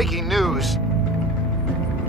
breaking news.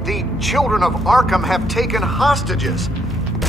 The children of Arkham have taken hostages.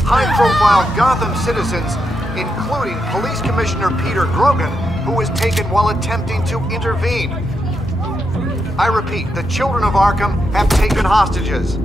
High-profile Gotham citizens, including Police Commissioner Peter Grogan, who was taken while attempting to intervene. I repeat, the children of Arkham have taken hostages.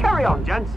Carry on, gents.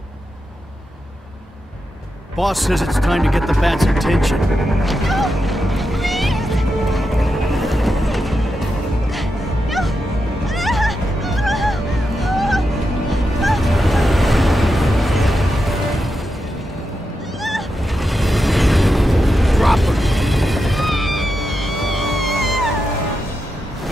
Boss says it's time to get the bat's attention.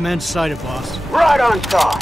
Batman's sighted, boss. Right on time.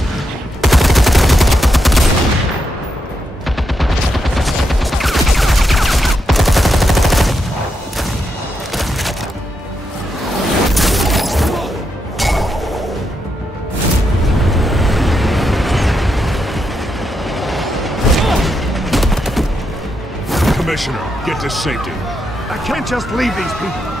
Commissioner, get to safety. I can't just leave these people.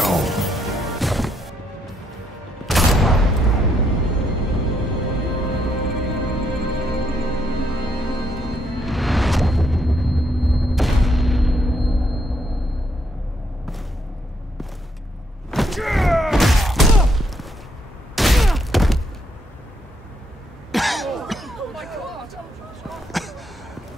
Now.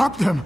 Stop them.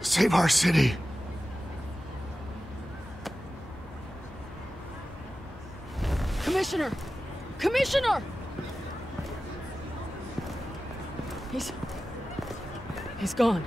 Save our city. Commissioner! Commissioner! He's... He's gone.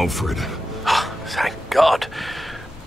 Alfred. Ah, thank God.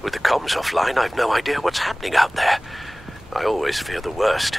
With the comms offline, I've no idea what's happening out there. I always fear the worst.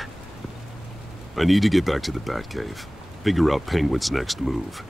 I need to get back to the Batcave. Figure out Penguin's next move.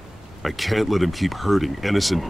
I can't let him keep hurting innocent...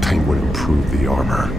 Penguin improved the armor.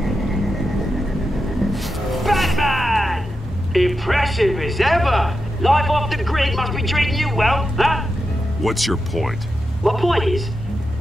Batman! Impressive as ever. Life off the grid must be treating you well, huh? What's your point? My point is,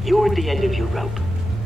you're at the end of your rope.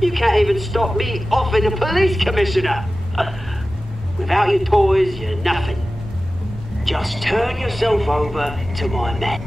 You can't even stop me offing a police commissioner. Without your toys, you're nothing. Just turn yourself over to my men.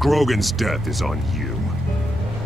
Grogan's death is on you.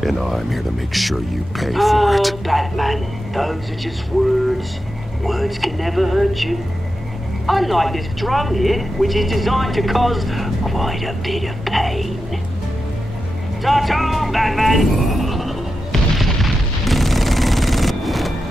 And I'm here to make sure you pay for Oh, it. Batman, those are just words. Words can never hurt you. Unlike this drone here, which is designed to cause quite a bit of pain. Ta-ta, Batman!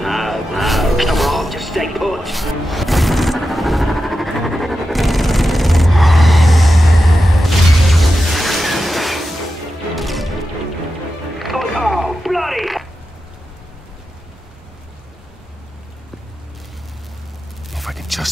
No, no, come on, just stay put.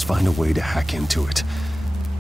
find a way to hack into it.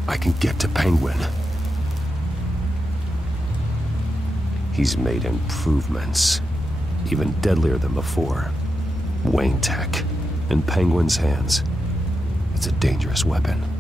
I can get to Penguin. He's made improvements, even deadlier than before. Wayne Tech, in Penguin's hands. It's a dangerous weapon.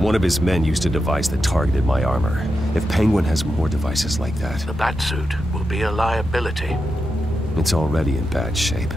One of his men used a device that targeted my armor. If Penguin has more devices like that, The Batsuit will be a liability. it's already in bad shape.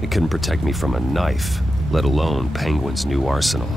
It couldn't protect me from a knife, let alone Penguin's new arsenal.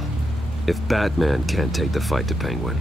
If Batman can't take the fight to Penguin,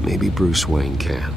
maybe Bruce Wayne can.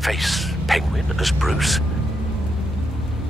Face Penguin as Bruce.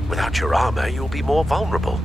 Without your armor, you'll be more vulnerable,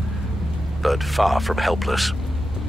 but far from helpless.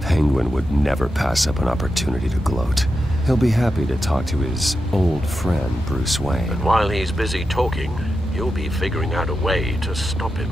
Penguin would never pass up an opportunity to gloat. He'll be happy to talk to his old friend, Bruce Wayne. And while he's busy talking, you'll be figuring out a way to stop him.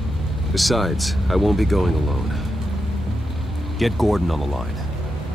Besides, I won't be going alone. Get Gordon on the line.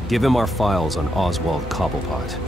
Give him our files on Oswald Cobblepot.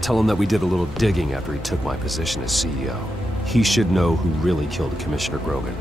Tell him that we did a little digging after he took my position as CEO. He should know who really killed Commissioner Grogan,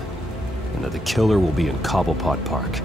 and that the killer will be in Cobblepot Park.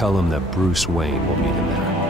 Tell him that Bruce Wayne will meet him there.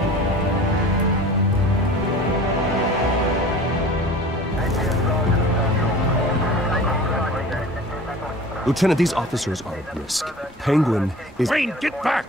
Lieutenant, these officers are at risk. Penguin is... Wayne, get back!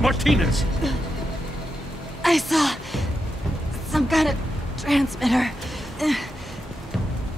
Martinez! I saw some kind of transmitter uh,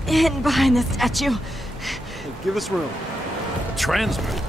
hidden behind the statue. Give us room. Transmitter.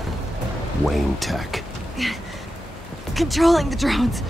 Wayne Tech. Controlling the drones.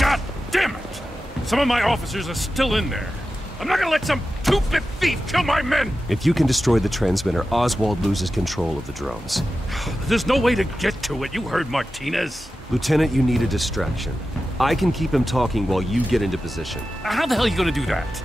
God damn it! Some of my officers are still in there. I'm not gonna let some two-bit thief kill my men! If you can destroy the transmitter, Oswald loses control of the drones. There's no way to get to it. You heard Martinez. Lieutenant, you need a distraction. I can keep him talking while you get into position. How the hell are you gonna do that?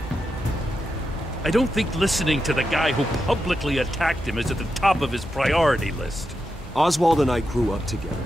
I don't think listening to the guy who publicly attacked him is at the top of his priority list. Oswald and I grew up together.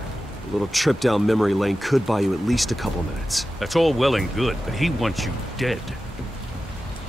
A little trip down memory lane could buy you at least a couple minutes. That's all well and good, but he wants you dead.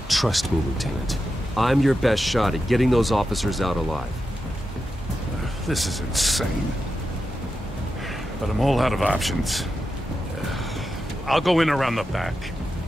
Trust me, Lieutenant. I'm your best shot at getting those officers out alive. This is insane. But I'm all out of options. I'll go in around the back.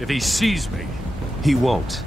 If he sees me, He won't.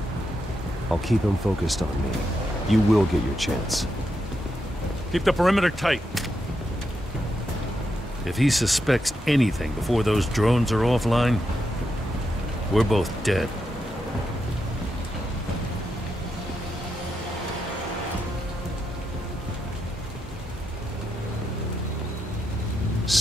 I'll keep him focused on me. You will get your chance. keep the perimeter tight. If he suspects anything before those drones are offline, we're both dead.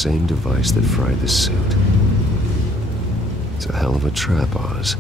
Same device that fried the suit. It's a hell of a trap, Oz.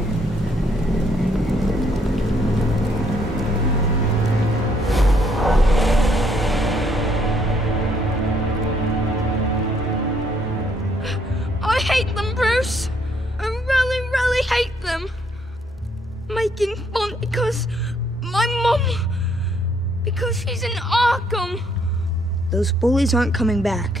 Bullies aren't coming back.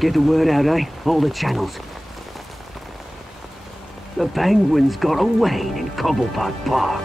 Get the word out, eh? All the channels. The penguins got a Wayne in Cobblepot Park.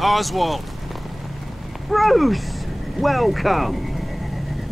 Oswald! Bruce! Welcome!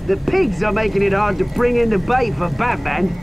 The pigs are making it hard to bring in the bait for Batman.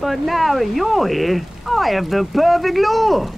But now that you're here, I have the perfect lure!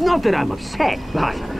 Not that I'm upset, but...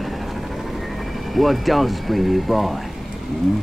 What does bring you by? Hmm?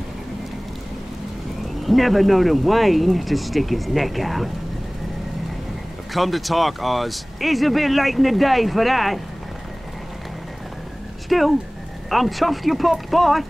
Never known a Wayne to stick his neck out. I've come to talk, Oz. It's a bit late in the day for that. Still, I'm chuffed you popped by.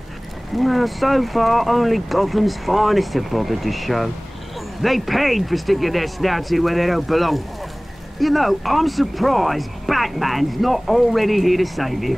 Well, so far, only Gotham's finest have bothered to show. They paid for sticking their snouts in where they don't belong. You know, I'm surprised Batman's not already here to save you.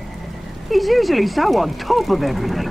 He's usually so on top of everything.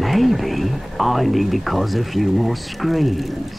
Maybe I need to cause a few more screams.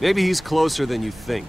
Maybe he's closer than you think.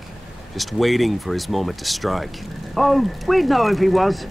Just waiting for his moment to strike. Oh, we'd know if he was.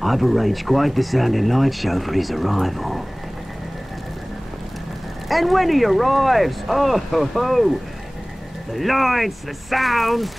I've arranged quite the sounding light show for his arrival. And when he arrives, oh ho ho! The lights, the sounds,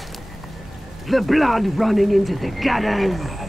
the blood running into the gutters.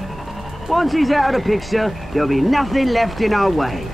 Once he's out of the picture, there'll be nothing left in our way.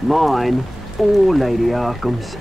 Mine or Lady Arkham's.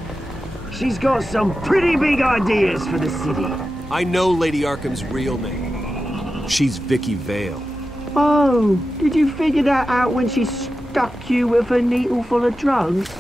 She's got some pretty big ideas for the city. I know Lady Arkham's real name. She's Vicky Vale. Oh, did you figure that out when she stuck you with a needle full of drugs?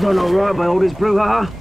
Done all right by all this brouhaha?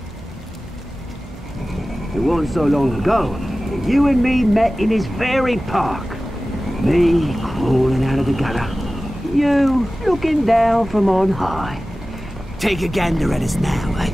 It wasn't so long ago you and me met in this very park. Me crawling out of the gutter. You looking down from on high. Take a gander at us now, eh?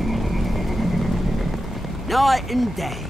Night and day.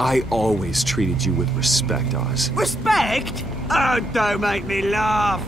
I always treated you with respect, Oz. Respect? Oh, don't make me laugh.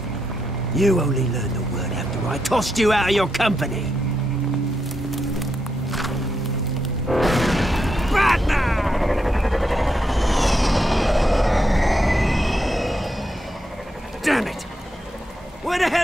You only learned the word after I tossed you out of your company.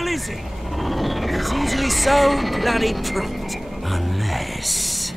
Hell is he? He's usually so bloody prompt. Unless...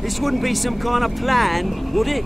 This wouldn't be some kind of plan, would it?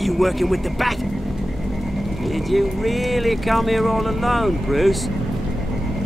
You working with the Bat? Did you really come here all alone, Bruce?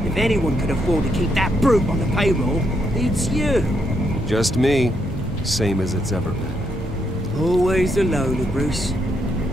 If anyone could afford to keep that brute on the payroll, it's you. Just me. Same as it's ever been. Always alone, Bruce.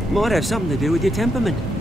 Might have something to do with your temperament.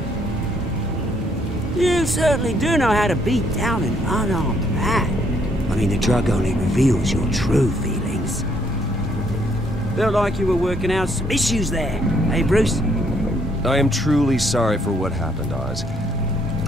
You certainly do know how to beat down an unarmed man. I mean, the drug only reveals your true feelings. Felt like you were working out some issues there, hey, Bruce? I am truly sorry for what happened, Oz.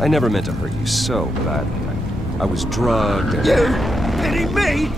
I never meant to hurt you so badly. I, I was drugged and... You? Pity me?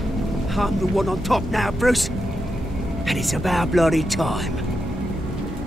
I'm the one on top now, Bruce. And it's about bloody time.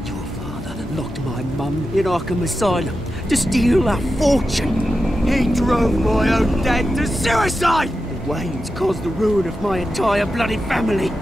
Your father locked my mum in Arkham Asylum to steal our fortune. He drove my own dad to suicide! The Waynes caused the ruin of my entire bloody family.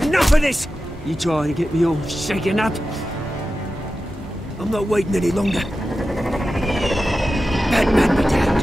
Enough of this! You trying to get me all shaken up? I'm not waiting any longer. Batman be damned.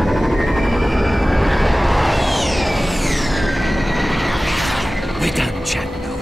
We're done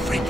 friend.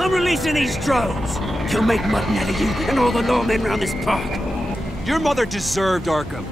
I'm releasing these drones. They'll make mutton out of you and all the lawmen around this park. Your mother deserved Arkham.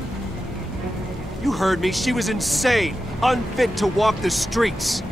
You heard me. She was insane, unfit to walk the streets.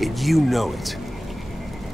And you know it.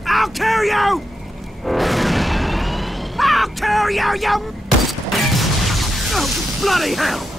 I'll kill you! I'll kill you, you... Oh, bloody hell!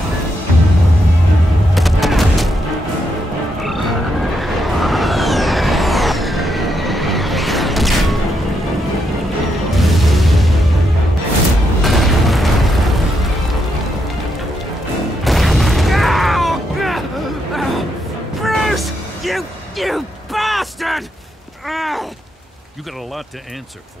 Lot to answer for.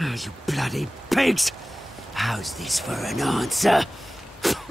Oh, you bloody pigs! How's this for an answer?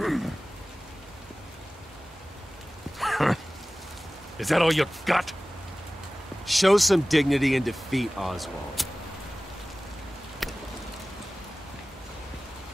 Is that all you got? Show some dignity and defeat Oswald.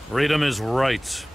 Freedom is right.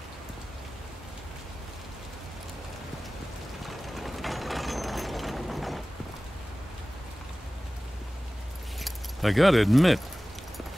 I gotta admit,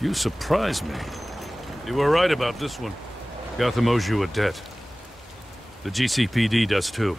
you surprised me. You were right about this one. Gotham owes you a debt. The GCPD does too.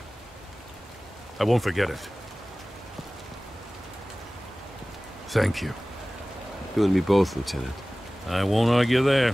I won't forget it. Thank you. You and me both, Lieutenant. I won't argue there.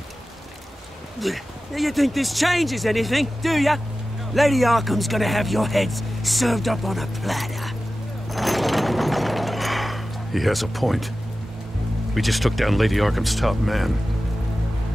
You think this changes anything, do ya? Lady Arkham's gonna have your heads served up on a platter. He has a point. We just took down Lady Arkham's top man.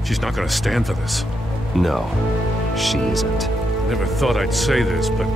She's not gonna stand for this. No, she isn't. Never thought I'd say this, but...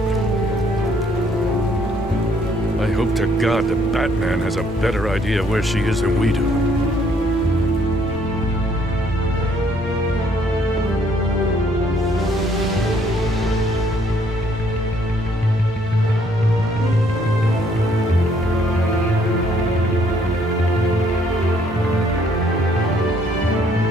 I hope to God that Batman has a better idea where she is than we do.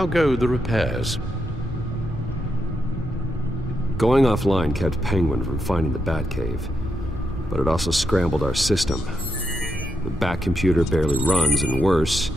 How go the repairs? Going offline kept Penguin from finding the Batcave, but it also scrambled our system. The Bat computer barely runs, and worse,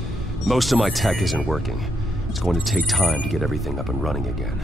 most of my tech isn't working. It's going to take time to get everything up and running again.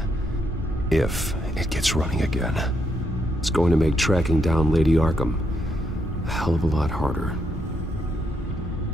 If it gets running again. It's going to make tracking down Lady Arkham a hell of a lot harder.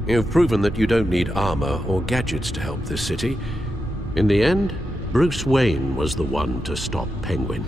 You've proven that you don't need armor or gadgets to help this city. In the end, Bruce Wayne was the one to stop Penguin.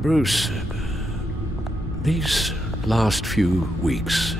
Bruce, these last few weeks,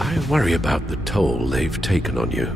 I worry about the toll they've taken on you.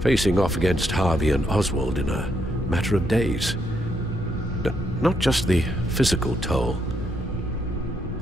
Facing off against Harvey and Oswald in a matter of days. Not just the physical toll.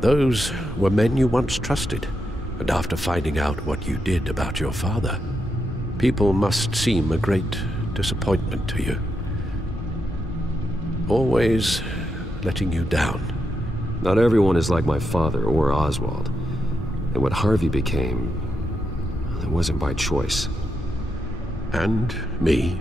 Those were men you once trusted, and after finding out what you did about your father, people must seem a great disappointment to you. Always letting you down. Not everyone is like my father or Oswald. And what Harvey became, it wasn't by choice. And me.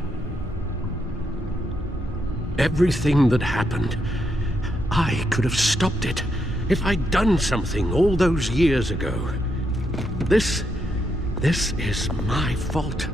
Everything that happened, I could have stopped it if I'd done something all those years ago. This. this is my fault.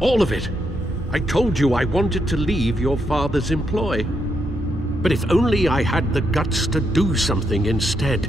All of it. I told you I wanted to leave your father's employ. But if only I had the guts to do something instead.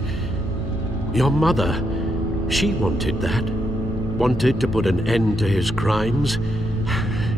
Your mother, she wanted that. Wanted to put an end to his crimes.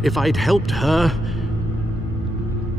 If I'd helped her.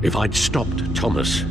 If I'd stopped Thomas.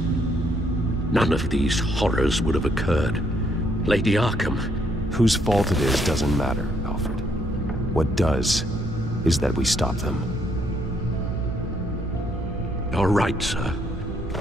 None of these horrors would have occurred. Lady Arkham. Whose fault it is doesn't matter, Alfred. What does is that we stop them. You're right, sir.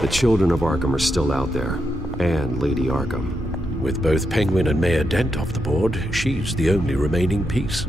The children of Arkham are still out there, and Lady Arkham. With both Penguin and Mayor Dent off the board, she's the only remaining piece.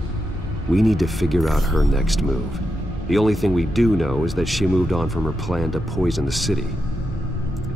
We need to figure out her next move. The only thing we do know is that she moved on from her plan to poison the city.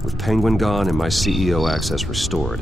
With Penguin gone and my CEO access restored,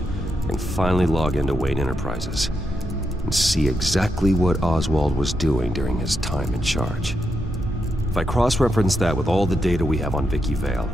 Can finally log into Wayne Enterprises and see exactly what Oswald was doing during his time in charge. If I cross-reference that with all the data we have on Vicky Vale,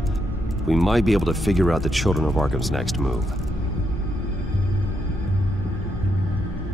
we might be able to figure out the Children of Arkham's next move.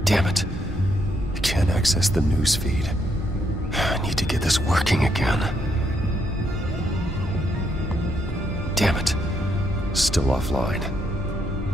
Damn it. I can't access the news feed. I need to get this working again. Damn it. Still offline.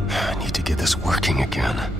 I need to get this working again.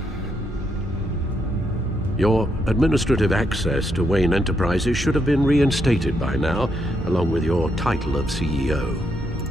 Your administrative access to Wayne Enterprises should have been reinstated by now, along with your title of CEO.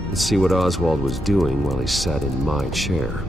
Let's see what Oswald was doing while he sat in my chair.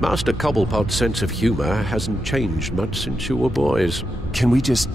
Master Cobblepot's sense of humor hasn't changed much since you were boys. Can we just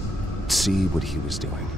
see what he was doing?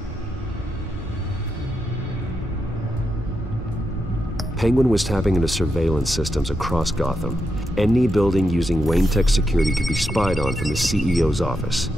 Penguin was tapping into surveillance systems across Gotham. Any building using Wayne Tech security could be spied on from the CEO's office.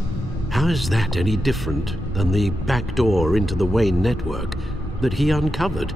How is that any different than the back door into the Wayne network that he uncovered?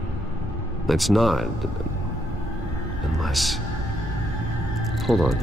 It's not. Unless. Hold on.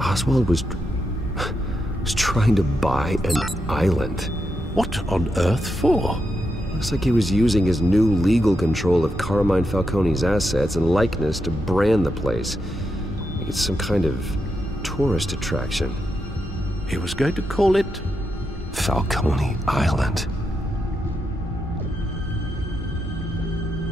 Oswald was. was trying to buy an island. What on earth for? Looks like he was using his new legal control of Carmine Falcone's assets and likeness to brand the place. Like it's some kind of tourist attraction. He was going to call it Falcone Island.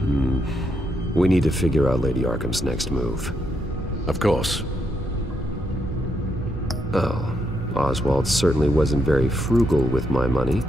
Hmm. We need to figure out Lady Arkham's next move. Of course. Oh, Oswald certainly wasn't very frugal with my money.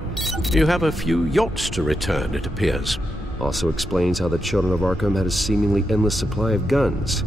You have a few yachts to return, it appears. Also explains how the Children of Arkham had a seemingly endless supply of guns.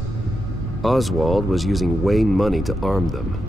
Oswald was using Wayne money to arm them.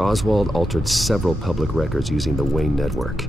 Oswald altered several public records using the Wayne network.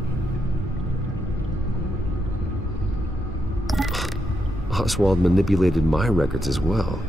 Oswald manipulated my records as well.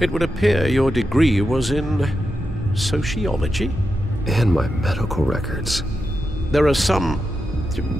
It would appear your degree was in sociology? And my medical records. There are some,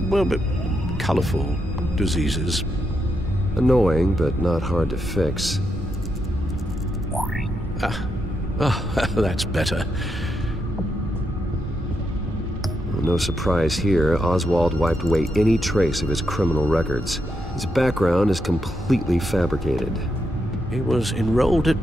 well, but colorful diseases. Annoying, but not hard to fix. Ah, oh, that's better. No surprise here, Oswald wiped away any trace of his criminal records. His background is completely fabricated. He was enrolled at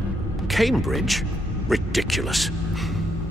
Cambridge? Ridiculous.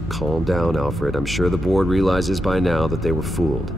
Calm down, Alfred. I'm sure the board realizes by now that they were fooled.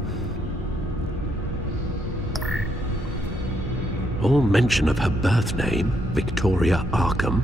All mention of her birth name, Victoria Arkham,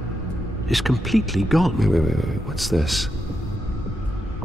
is completely gone. Wait, wait, wait, wait. What's this?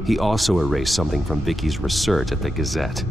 He also erased something from Vicky's research at the Gazette.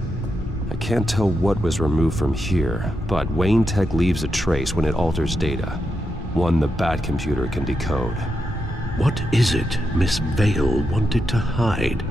I can't tell what was removed from here, but Wayne Tech leaves a trace when it alters data. One the Bat computer can decode. What is it Miss Vale wanted to hide?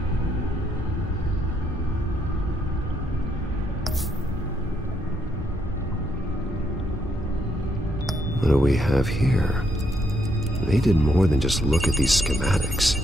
What do we have here? They did more than just look at these schematics.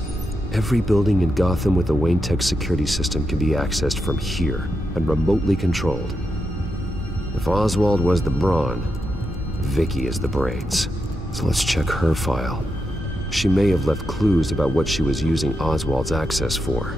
Every building in Gotham with a Wayne Tech security system can be accessed from here and remotely controlled. If Oswald was the brawn, Vicky is the brains. So let's check her file. She may have left clues about what she was using Oswald's access for.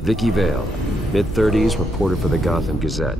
Vicky Vale, mid-30s, reporter for the Gotham Gazette.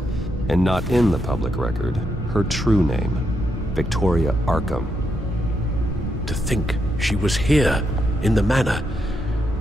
And not in the public record, her true name, Victoria Arkham. To think she was here, in the manor.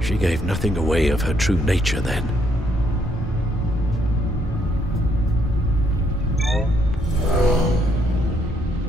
She gave nothing away of her true nature then.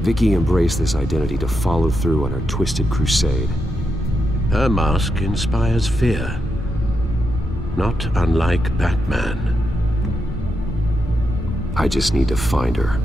Vicky embraced this identity to follow through on her twisted crusade. Her mask inspires fear. Not unlike Batman. I just need to find her.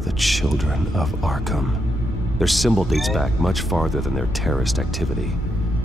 The Children of Arkham. Their symbol dates back much farther than their terrorist activity.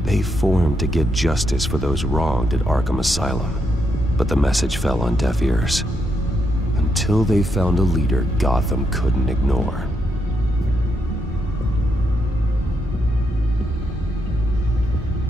They formed to get justice for those wronged at Arkham Asylum. But the message fell on deaf ears. Until they found a leader Gotham couldn't ignore.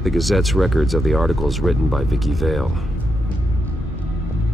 The Gazette's records of the articles written by Vicky Vale.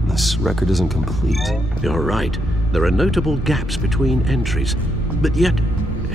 This record isn't complete. You're right. There are notable gaps between entries. But yet,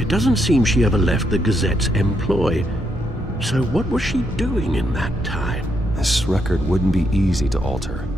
it doesn't seem she ever left the Gazette's employ. So what was she doing in that time? This record wouldn't be easy to alter.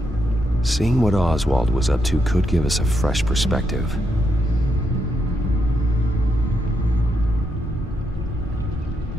Seeing what Oswald was up to could give us a fresh perspective.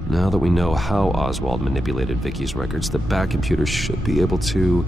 Now that we know how Oswald manipulated Vicky's records, the Bat computer should be able to...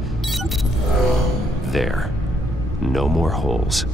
There. No more holes.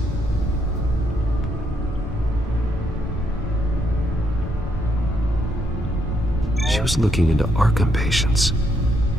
She was looking into Arkham patients.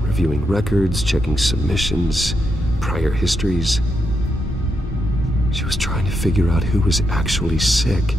reviewing records, checking submissions, prior histories. She was trying to figure out who was actually sick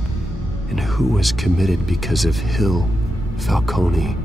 and who was committed because of Hill, Falcone,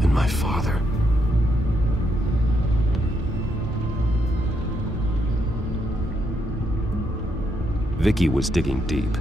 and my father. Vicky was digging deep.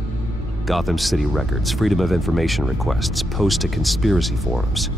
Gotham City records, Freedom of Information requests, posts to conspiracy forums.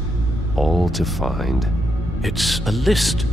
All to find... It's a list.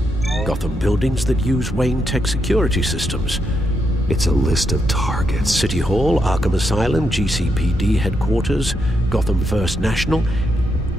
Gotham buildings that use Wayne Tech security systems. It's a list of targets. City Hall, Arkham Asylum, GCPD headquarters, Gotham First National.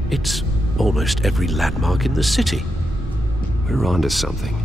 It's almost every landmark in the city. We're onto something.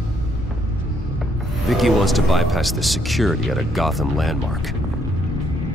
Vicky wants to bypass the security at a Gotham landmark.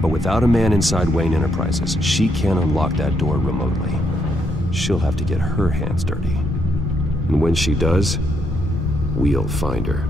But without a man inside Wayne Enterprises, she can't unlock that door remotely. She'll have to get her hands dirty. And when she does, we'll find her.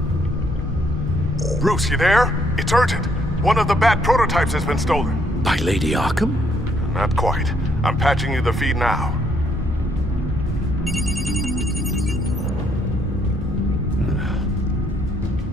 Bruce, you there? It's urgent. One of the Bat prototypes has been stolen. By Lady Arkham? Not quite. I'm patching you the feed now.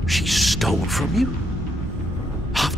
She stole from you?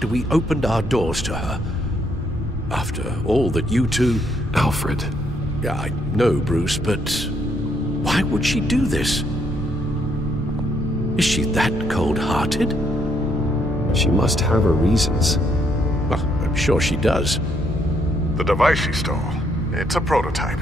After we opened our doors to her? After all that you two... Alfred. Yeah, I know, Bruce, but why would she do this? Is she that cold-hearted? She must have her reasons. Well, I'm sure she does. The device she stole, it's a prototype.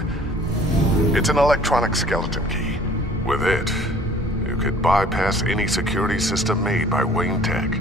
It's an electronic skeleton key. With it, you could bypass any security system made by Wayne Tech.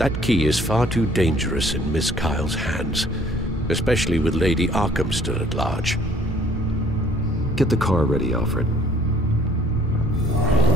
That key is far too dangerous in Miss Kyle's hands, especially with Lady Arkham still at large. Get the car ready, Alfred.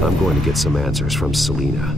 I'm going to get some answers from Selina.